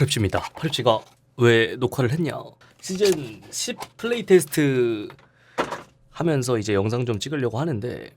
파립치입니다. 파립치가 왜 녹화를 했냐? 시즌 10 플레이 테스트 하면서 이제 영상 좀 찍으려고 하는데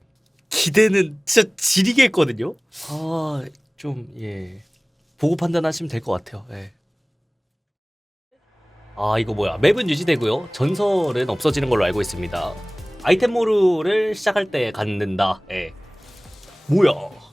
기대는 진짜 지리게 했거든요. 아, 좀 예. 보고 판단하시면 될 것 같아요. 예. 아, 이거 뭐야? 맵은 유지되고요. 전설은 없어지는 걸로 알고 있습니다. 아이템 모루를 시작할 때 갖는다. 예. 뭐야?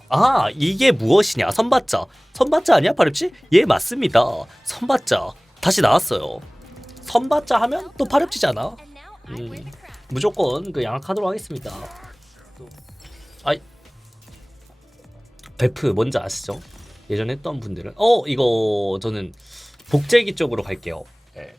아 이게 무엇이냐? 선받자. 선받자 아니야 파렵치? 예 맞습니다. 선받자. 다시 나왔어요. 선받자 하면 또 파렵치잖아. 음, 무조건 그 양악하도록 하겠습니다. 아이 베프 뭔지 아시죠? 예전에 했던 분들은 어 이거 저는 복제기 쪽으로 갈게요. 예.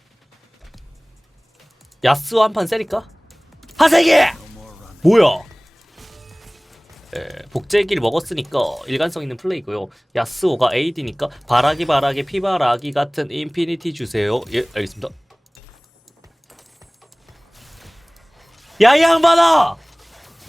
야스오 한판 세릴까? 하세기! 뭐야? 예, 복제기를 먹었으니까 일관성 있는 플레이고요. 야스오가 AD니까 바라기 바라기 피바라기 같은 인피니티 주세요. 예, 알겠습니다. 야이 양반아!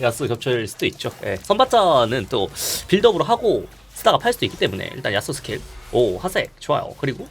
야스오 겹쳐일 수도 있죠. 예, 선바자는 또 빌드업으로 하고 쓰다가 팔 수도 있기 때문에 일단 야스오 스킬 오 하색 좋아요. 그리고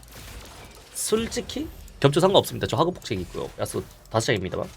솔직히 겹쳐 상관없습니다. 저 하급 복제기 있고요. 야스오 다섯 장입니다만.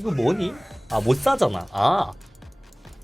이거 뭐니? 아 못 사잖아. 아.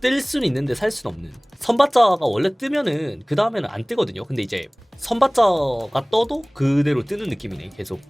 뜰 수는 있는데 살 수는 없는. 선받자가 원래 뜨면은 그 다음에는 안 뜨거든요. 근데 이제 선받자가 떠도 그대로 뜨는 느낌이네. 계속.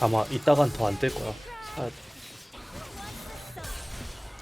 아마 이따간 더 안 뜰 거야. 사야 돼.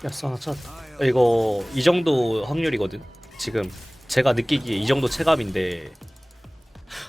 야스 하나 찾았다 아, 이거 이 정도 확률이거든. 지금 제가 느끼기에 이 정도 체감인데.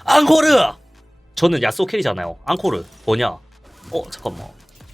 앙코르! 저는 야스오 캐리잖아요. 앙코르. 뭐냐? 어 잠깐만.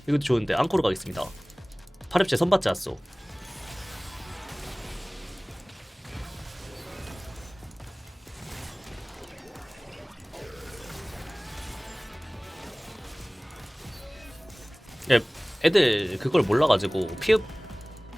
이것도 좋은데 앙코르 가겠습니다. 파렙제 선받지 야스오 예, 애들 그걸 몰라가지고 피읍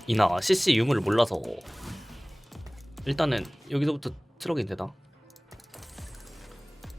이나 CC 유무를 몰라서 일단은 여기서부터 되나?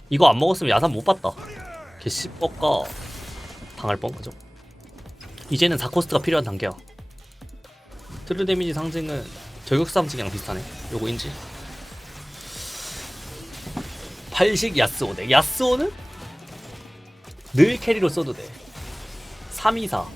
이거 안 먹었으면 야산 못 봤다. 개 씹어가 당할 뻔 그죠? 이제는 4코스트가 필요한 단계야. 트루 데미지 상징은 저격 상징이랑 비슷하네. 요거 인지. 팔식 야스오 대 야스오는 늘 캐리로 써도 돼. 324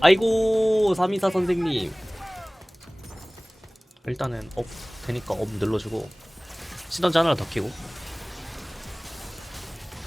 아이고 324 선생님 일단은 업 되니까 업 눌러주고 시던지 하나 더 키고.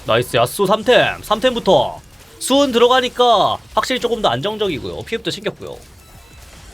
나이스 야수 3템! 3템부터! 수은 들어가니까 확실히 조금 더 안정적이고요. 피흡도 신겼고요.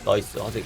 나이스 하세기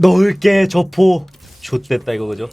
넣을게 저포 좋됐다 이거 그죠?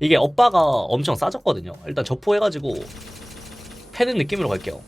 이게 오빠가 엄청 싸졌거든요. 일단 저포 해가지고 패는 느낌으로 갈게요.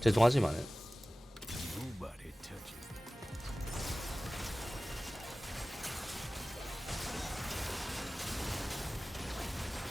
죄송하지만은.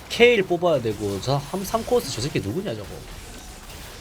케일 뽑아야 되고 저 3코스 저 새끼 누구냐 저거?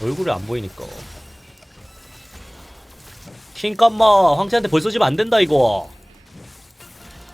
얼굴이 안 보이니까. 킹깜마 황태한테 벌써 지면 안 된다 이거.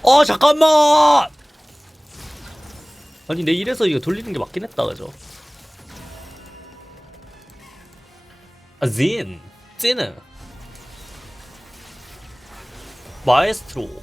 어 잠깐만 아니 내 이래서 이거 돌리는 게 맞긴 했다 그죠? 아진. 찐은. 마에스트로.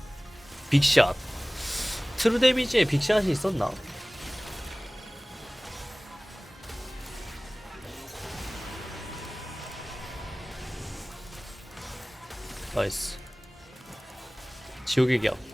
빅샷. 트루 데미지에 빅샷이 있었나? 나이스. 지옥의 격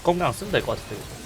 주광장 쓰면 될 것 같은데 이거.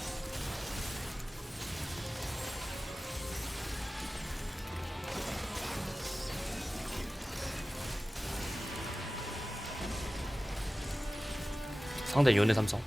상대 요네 삼성.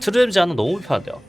트루엠지 하나 너무 불편한데요.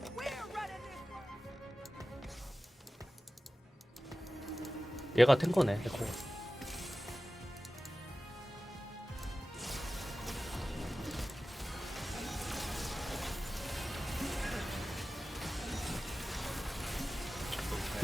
얘가 탱커네 에코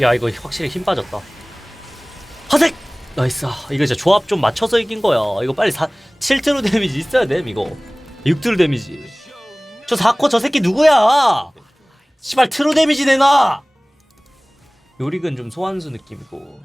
야 이거 확실히 힘 빠졌다. 화색! 나이스. 아, 이거 진짜 조합 좀 맞춰서 이긴 거야. 이거 빨리 4 7트루 데미지 있어야 돼 이거. 6트루 데미지. 저 4코 저 새끼 누구야? 씨발 트루 데미지 내놔! 요릭은 좀 소환수 느낌이고.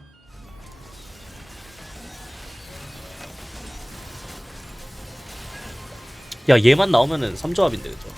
야 얘만 나오면은 3조합인데 그죠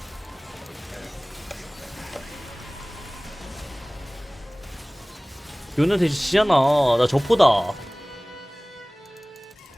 요는 대신 지잖아 나 저포다.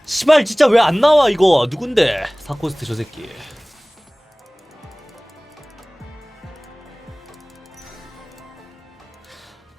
시발 진짜 왜 안 나와 이거? 누군데? 사코스트 저 새끼.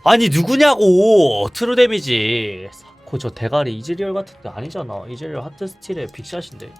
아니 누구냐고! 트루 데미지. 사코 저 대가리 이즈리얼 같은데 아니잖아. 이즈리얼 하트 스틸의 빅샷인데.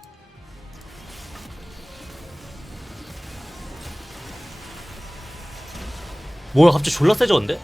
뭐야 갑자기 졸라 세졌는데?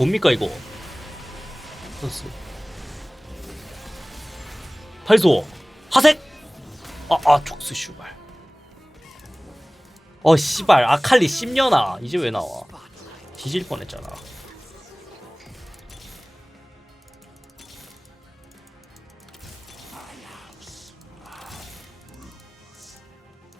뭡니까 이거? 선수 팔소 하색? 아아 촉수 슈발. 어 씨발 아칼리 10년아 이제 왜 나와? 뒤질 뻔했잖아.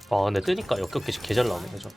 아 근데 뜨니까 역겹게 개잘 나오네 그죠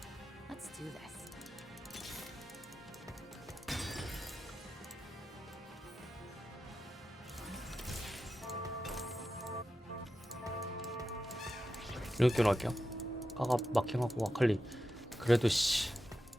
이렇게 할게요. 까가 마킹하고 와칼리. 그래도 씨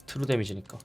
트루 데미지니까.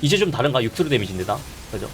이제 좀 다른가? 6트루 데미지인데 나? 그죠?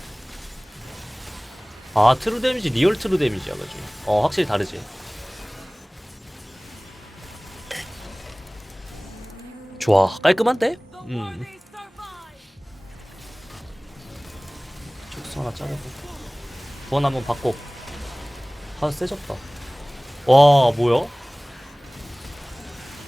아 트루 데미지 리얼 트루 데미지야 그죠? 어 확실히 다르지. 좋아. 깔끔한데 음. 촉수 하나 자르고. 구원 한번 받고. 하나 세졌다 와 뭐야?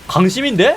강심인데?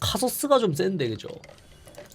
카소스가 좀 센데 그죠?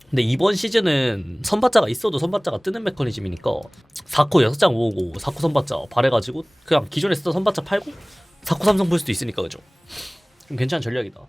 근데 이번 시즌은 선발자가 있어도 선발자가 뜨는 메커니즘이니까 4코 6장 모으고 4코 선발자 발해가지고 그냥 기존에 쓰던 선발자 팔고 4코 삼성 볼 수도 있으니까 그죠? 좀 괜찮은 전략이다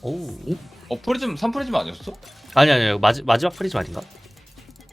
오우 어 프리즘 3프리즘 아니었어? 아니 아니 마지, 마지막 프리즘 아닌가?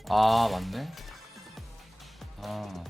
아 맞네. 아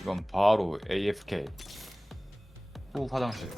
이건 바로 AFK. 후 화장실.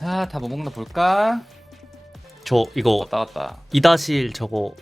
아다 뭐 먹나 볼까? 저 이거 왔다 갔다. 이다실 저거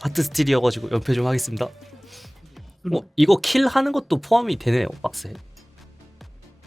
하트 스틸이어가지고 연패 좀 하겠습니다. 어, 이거 킬 하는 것도 포함이 되네요 박스에.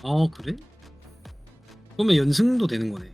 아 그래? 그러면 연승도 되는 거네.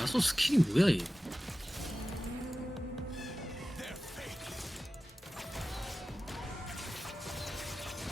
야소 스킬이 뭐야 얘?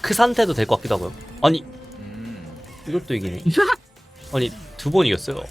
그 상태도 될 것 같기도 하고요. 아니 음. 이것도 이기네. 아니 두 번 이겼어요.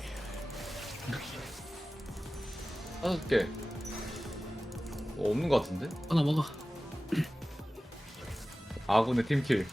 다섯 개. 어, 없는 것 같은데? 하나 먹어. 아군의 팀킬.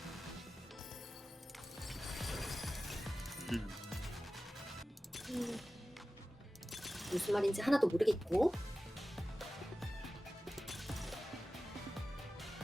무슨 말인지 하나도 모르겠고.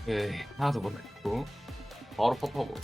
예, 하나도 모르겠고. 바로 팝하고.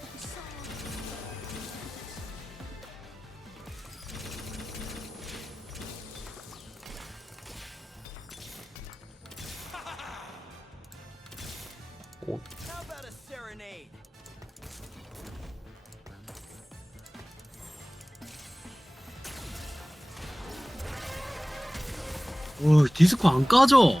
오 디스코 안 까져.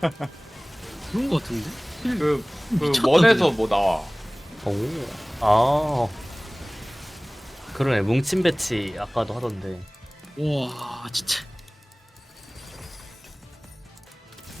그런 거 같은데? 그, 그 미쳤다, 원에서 그냥. 뭐 나와. 오, 아 그러네 뭉친 배치 아까도 하던데. 와 진짜.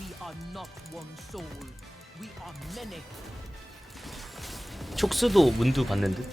We are not one soul. We are many. 촉수도 문두 받는 듯.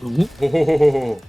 너무? 오호호호호.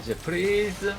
이제 프리즘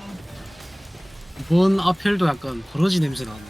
뭔 앞필도 약간 버러지 냄새 나는.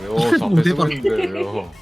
왜요? 저 앞에 쓰고 있는데 왜요?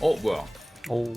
어 뭐야? 오.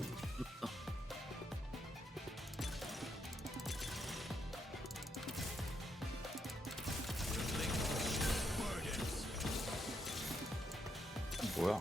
뭐야?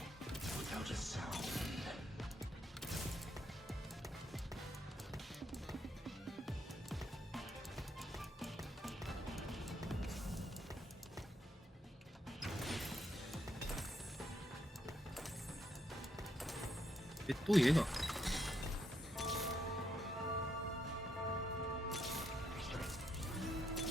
또 얘가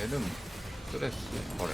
얘는 스트레스 버려.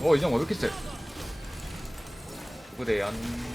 어 인형 왜 이렇게 세? 누구대얀?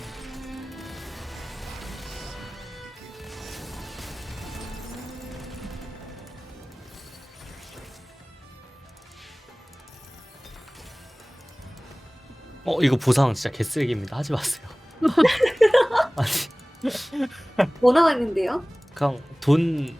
어 이거 보상 진짜 개쓰레기입니다. 하지 마세요. 아니 뭐 나왔는데요? 그냥 돈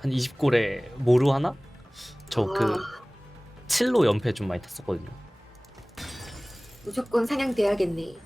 한 20골에 모루 하나? 저 그 아, 칠로 연패 좀 많이 탔었거든요. 무조건 사냥돼야겠네.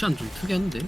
옵션 좀 특이한데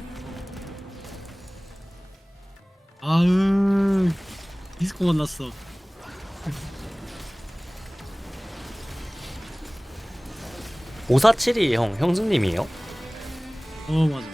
아으 디스코 만났어 오사칠이 형 형수님이에요? 어 맞아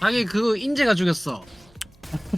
자기 그 인재가 죽였어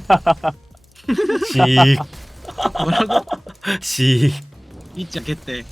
씩 뭐라고? 씩. 잊지 않겠대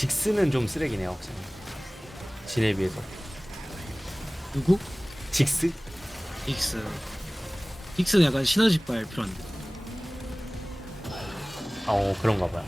직스는 좀 쓰레기네요. 확실히. 진에 비해서. 누구? 직스? 딕스 딕스는 약간 시너지발 필요한데 아, 어 그런가 봐요.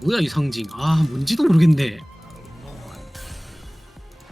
뭐야 이 상징 아 뭔지도 모르겠네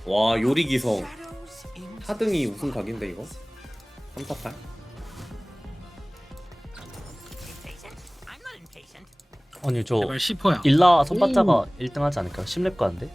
와 요리 기성 Shadows in 4등이 우승 각인데 이거 3타팔 아니 저 제발 10호야 일라 선발자가 1등 하지 않을까요? 10렙 가는데?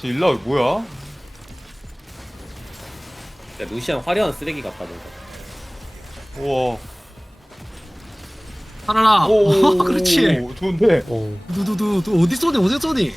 저 일라 뭐야? 야 루시안 화려한 쓰레기 같다 뭔가 우와. 살아라 어, 그렇지 좋은데. 오. 두두두 두 어디 쏘니 어디 쏘니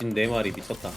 진 4마리 미쳤다.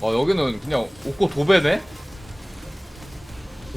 와 여기는 그냥 옷고 도배네?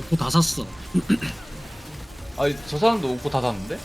오포 다 샀어 아니 저 사람도 옷고 다 샀는데?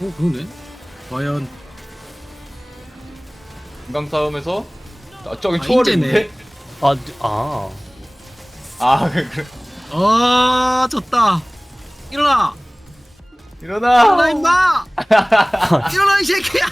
오 그러네 과연 인강 싸움에서 아, 저기 아, 초월이 인제네. 있는데? 아, 누- 아. 아 그래. 아 졌다 일어나 일어나 일어나. 임마 일어나 이 새끼야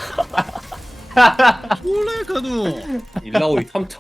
몰래 가누 일라오이 3점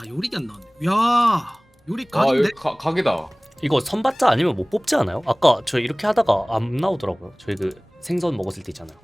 아 요리가 안 나왔네 야 요리 아 각인데 여기 가, 각이다. 이거 선발자 아니면 못 뽑지 않아요? 아까 저 이렇게 하다가 안 나오더라고요. 저희 그 생선 먹었을 때 있잖아요.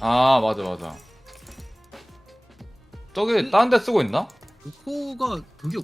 아 맞아 맞아. 저기 다른 데 쓰고 있나? 오포가 그게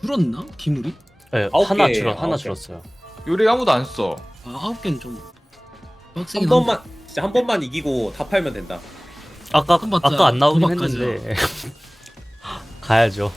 줄었나 기물이 네, 아홉 하나 개, 줄어 아홉 하나 개. 줄었어요. 요리 아무도 안 써. 아 아홉 개는 좀 한 빡세긴 번만 한데. 진짜 한 번만 이기고 다 팔면 된다 아까 아까 안 나오긴 도박하죠. 했는데 가야죠.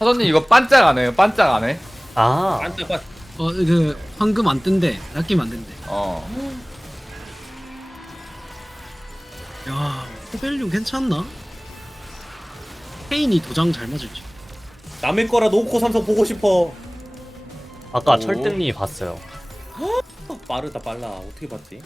사장님 이거 반짝 안 해요? 반짝 안 해? 아, 반짝반 어그 황금 안 뜬대 낚이면 안 된대 어. 야 호벨류 괜찮나? 케인이 도장 잘 맞을지 남의 거라 놓고 삼성 보고 싶어. 아까 오. 철등님이 봤어요. 어, 빠르다 빨라. 어떻게 봤지?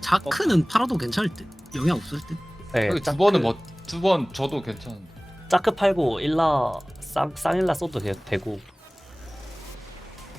자크는 팔아도 괜찮을 듯 영향 없을 듯 네, 여기 두 번은 뭐 두 번 저도 괜찮은데. 짜크 팔고 일라 쌍 쌍일라 써도 되- 되고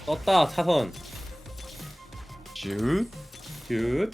떴다 차선. 슛. 슛.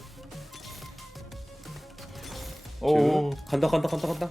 오. 슛. 간다 간다 간다 간다.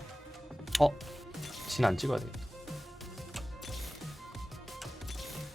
진 안 찍어야 돼.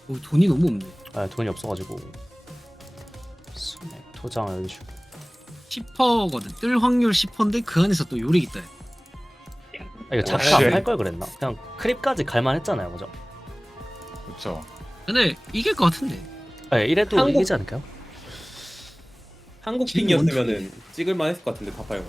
오, 돈이 너무 없네 아, 돈이 없어가지고 손에 도장을 주고 10%거든 뜰 확률 10%인데 그 안에서 또 요리 있다 아, 이거 자크 씨. 안팔걸 그랬나? 그냥 크립까지 갈만 했잖아요, 그죠? 그렇죠. 근데 이길 것 같은데 네, 이래도 한국- 이기지 않을까요? 한국 핑이었으면은 찍을만 했을 것 같은데 다 팔고.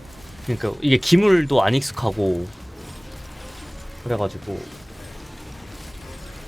그러니까 이게 기물도 안 익숙하고 그래가지고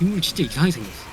인물 진짜 이상하게 생겼어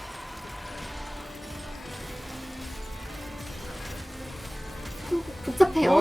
복잡해요.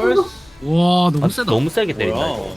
와 너무 아, 세다 너무 세게 때린다 뭐야?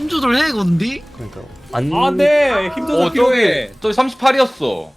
힘 조절해 건디 그러니까 안 아, 네. 힘도 어 필요해. 저기 저기 38이었어.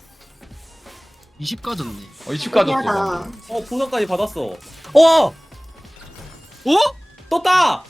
20 까졌네 어20 까졌어. 신기하다. 방금. 어, 보상까지 받았어. 와! 어? 떴다.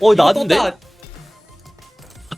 어 나왔는데? 떴다.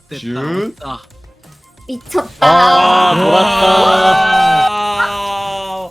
됐다 미쳤다. 아, 돌았다. 아,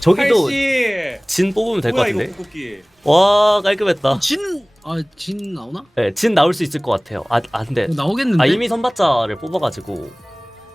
저기도 80. 진 뽑으면 될 것 뭐야, 이거 같은데? 와 깔끔했다. 진, 아, 진 나오나? 네, 진 나올 수 있을 것 같아요. 아, 안 돼. 어, 나오겠는데? 아 이미 선발자를 뽑아가지고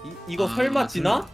이, 이거 아, 설마 지나?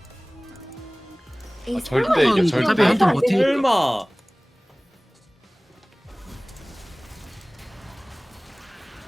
에이, 아, 절대 설마. 이겨, 절대 어차피 한턴 안 돼. 버티니까. 설마.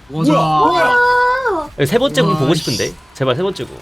맞아. 아, 네, 세 번째 공 와, 보고 씨. 싶은데 제발 세 번째 공.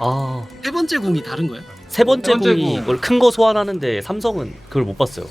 아, 세 번째 공이 다른 거야? 세 번째 세 번째 공이 공. 이걸 큰 거 소환하는데 삼성은 그걸 못 봤어요.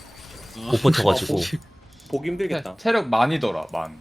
아, 못 버텨가지고. 보기 힘들겠다. 체력 많이더라 만.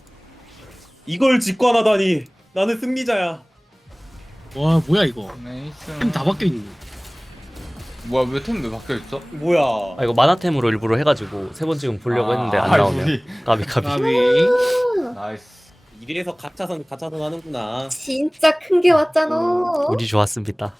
이걸 직관하다니. 나는 승리자야. 와, 뭐야 이거? 네이스. 템다 바뀌어 있네. 뭐야 왜 템 왜 바뀌어 있어? 뭐야? 아 이거 마나템으로 일부러 해가지고 세 번째 공 보려고 했는데 안 아. 우리. 까비 까비. 까비. 나이스. 이래서 가차선 가차선 하는구나. 진짜 큰 게 왔잖아. 우리 좋았습니다.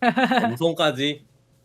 감성까지.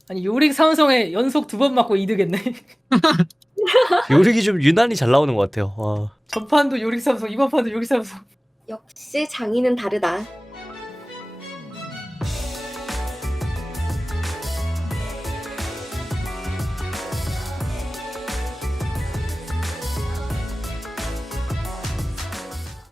아니 요릭 삼성에 연속 두 번 맞고 이득했네. 요lik이 좀 유난히 잘 나오는 것 같아요. 와. 전판도 삼성, 이번 판도 삼성. 역시 장인은 다르다.